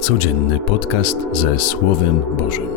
Codzienny podcast ze Słowem Bożym.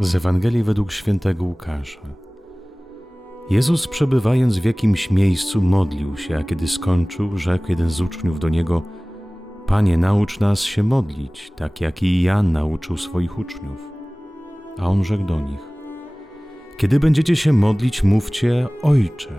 Z Ewangelii według świętego Łukasza. Jezus, przebywając w jakimś miejscu, modlił się, a kiedy skończył, rzekł jeden z uczniów do niego: Panie, naucz nas się modlić, tak jak i Jan nauczył swoich uczniów. A on rzekł do nich: Kiedy będziecie się modlić, mówcie: Ojcze,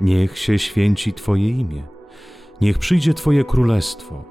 niech się święci Twoje imię, niech przyjdzie Twoje królestwo.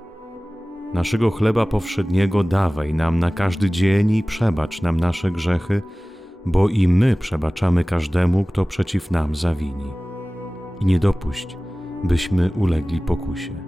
Naszego chleba powszedniego dawaj nam na każdy dzień i przebacz nam nasze grzechy, bo i my przebaczamy każdemu, kto przeciw nam zawini. I nie dopuść, byśmy ulegli pokusie.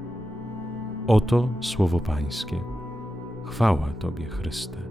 Oto słowo Pańskie. Chwała Tobie, Chryste.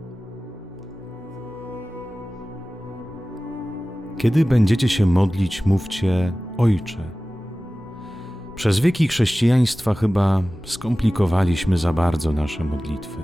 Kiedy będziecie się modlić, mówcie Ojcze. Przez wieki chrześcijaństwa chyba skomplikowaliśmy za bardzo nasze modlitwy.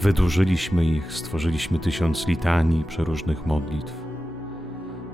Wydłużyliśmy ich, stworzyliśmy tysiąc litanii przeróżnych modlitw.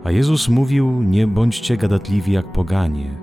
A Jezus mówił: Nie bądźcie gadatliwi jak poganie,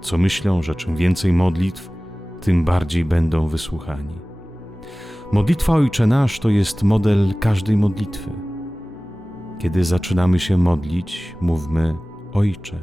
co myślą, że czym więcej modlitw, tym bardziej będą wysłuchani. Modlitwa Ojcze Nasz to jest model każdej modlitwy. Kiedy zaczynamy się modlić, mówmy Ojcze.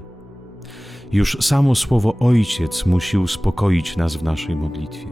Już samo słowo Ojciec musi uspokoić nas w naszej modlitwie.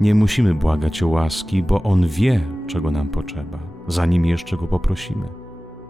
Nie musimy błagać o łaski, bo On wie, czego nam potrzeba, zanim jeszcze Go poprosimy,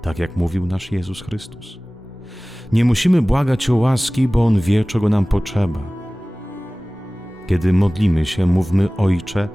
tak jak mówił nasz Jezus Chrystus. Nie musimy błagać o łaski, bo On wie, czego nam potrzeba. Kiedy modlimy się, mówmy Ojcze,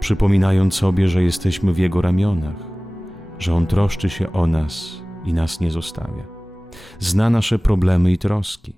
przypominając sobie, że jesteśmy w Jego ramionach, że On troszczy się o nas i nas nie zostawia. Zna nasze problemy i troski.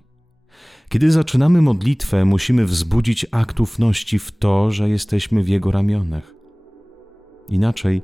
Kiedy zaczynamy modlitwę, musimy wzbudzić akt ufności w to, że jesteśmy w Jego ramionach. Inaczej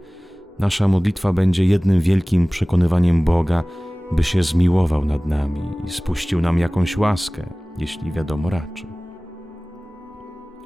nasza modlitwa będzie jednym wielkim przekonywaniem Boga, by się zmiłował nad nami i spuścił nam jakąś łaskę, jeśli wiadomo raczy.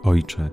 Ojcze,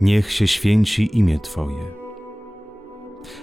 niech się święci imię Twoje.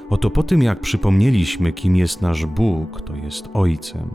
Oto po tym, jak przypomnieliśmy, kim jest nasz Bóg, to jest Ojcem,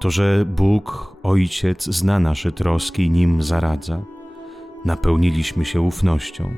to, że Bóg, Ojciec, zna nasze troski i nim zaradza, napełniliśmy się ufnością.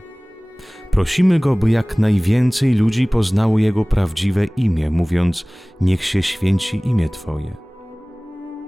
Prosimy Go, by jak najwięcej ludzi poznało Jego prawdziwe imię, mówiąc: Niech się święci imię Twoje.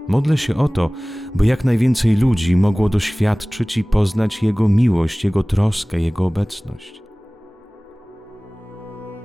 Modlę się o to, by jak najwięcej ludzi mogło doświadczyć i poznać Jego miłość, Jego troskę, Jego obecność.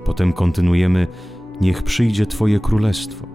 Potem kontynuujemy: Niech przyjdzie Twoje królestwo.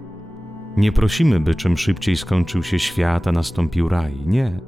Nie prosimy, by czym szybciej skończył się świat, a nastąpił raj. Nie.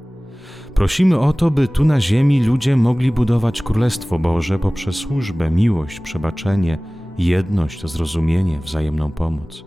Prosimy o to, by tu na ziemi ludzie mogli budować Królestwo Boże poprzez służbę, miłość, przebaczenie, jedność, zrozumienie, wzajemną pomoc.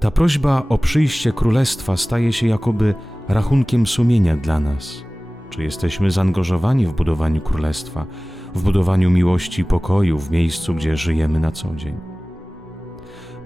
Ta prośba o przyjście Królestwa staje się jakoby rachunkiem sumienia dla nas. Czy jesteśmy zaangażowani w budowaniu Królestwa, w budowaniu miłości i pokoju w miejscu, gdzie żyjemy na co dzień?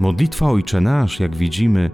Modlitwa Ojcze Nasz, jak widzimy,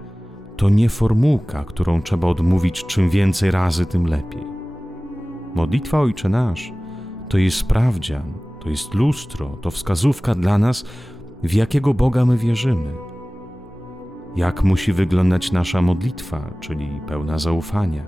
to nie formułka, którą trzeba odmówić czym więcej razy, tym lepiej. Modlitwa Ojcze Nasz to jest sprawdzian, to jest lustro, to wskazówka dla nas, w jakiego Boga my wierzymy. Jak musi wyglądać nasza modlitwa, czyli pełna zaufania.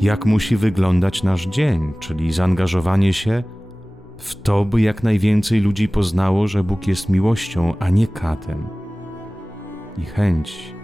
Jak musi wyglądać nasz dzień, czyli zaangażowanie się w to, by jak najwięcej ludzi poznało, że Bóg jest miłością, a nie katem i chęć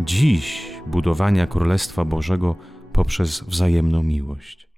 dziś budowania Królestwa Bożego poprzez wzajemną miłość.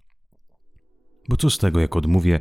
Bo co z tego, jak odmówię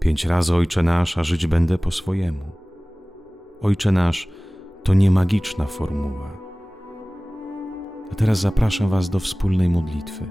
pięć razy Ojcze Nasz, a żyć będę po swojemu? Ojcze Nasz to nie magiczna formuła. A teraz zapraszam Was do wspólnej modlitwy.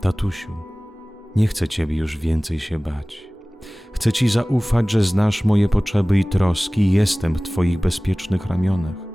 Tatusiu, nie chcę Ciebie już więcej się bać. Chcę Ci zaufać, że znasz moje potrzeby i troski i jestem w Twoich bezpiecznych ramionach.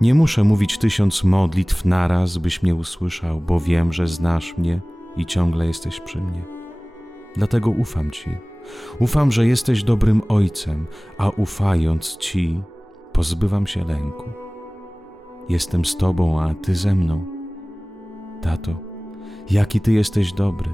Nie muszę mówić tysiąc modlitw naraz, byś mnie usłyszał, bo wiem, że znasz mnie i ciągle jesteś przy mnie. Dlatego ufam Ci. Ufam, że jesteś dobrym ojcem, a ufając Ci, pozbywam się lęku. Jestem z Tobą, a Ty ze mną. Tato, jaki Ty jesteś dobry.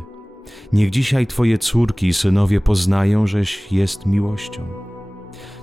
Niech dzisiaj Twoje córki i synowie poznają, żeś jest miłością.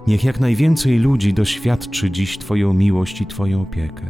Niech jak najwięcej ludzi doświadczy dziś Twoją miłość i Twoją opiekę.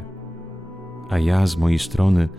A ja z mojej strony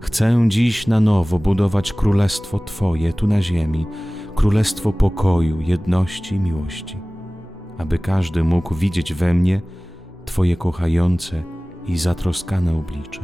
chcę dziś na nowo budować królestwo Twoje tu na ziemi, królestwo pokoju, jedności i miłości, aby każdy mógł widzieć we mnie Twoje kochające i zatroskane oblicze.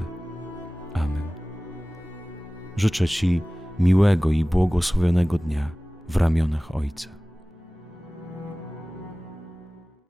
Amen. Życzę Ci miłego i błogosławionego dnia w ramionach Ojca.